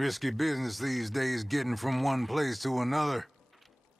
Risky business these days getting from one place to another.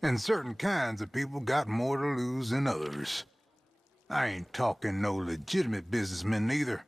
And certain kinds of people got more to lose than others. I ain't talking no legitimate businessmen either.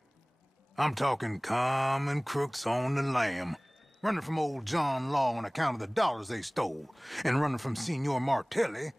I'm talking common crooks on the lam. Running from old John Law on account of the dollars they stole, and running from Signor Martelli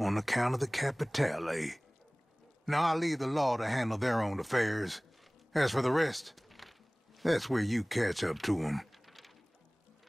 on account of the Capitale. Now I leave the law to handle their own affairs. As for the rest, that's where you catch up to them.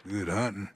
Good hunting.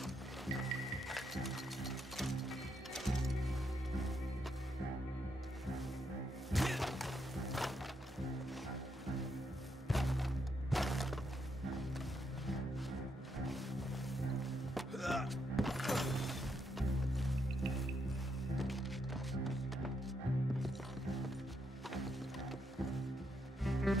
Thank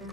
you.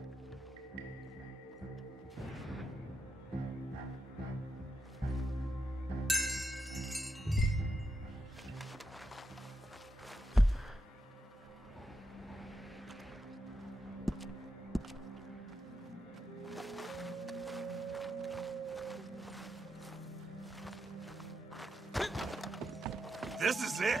This is it.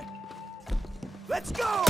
Let's go!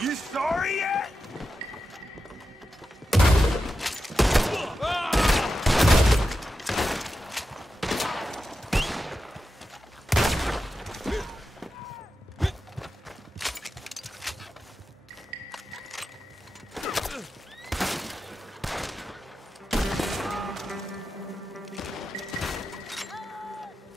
You sorry yet?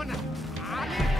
Arjona.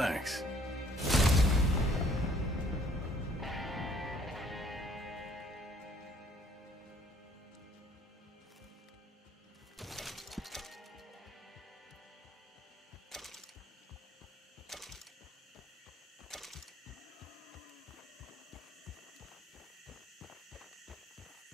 Thanks.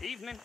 Evening.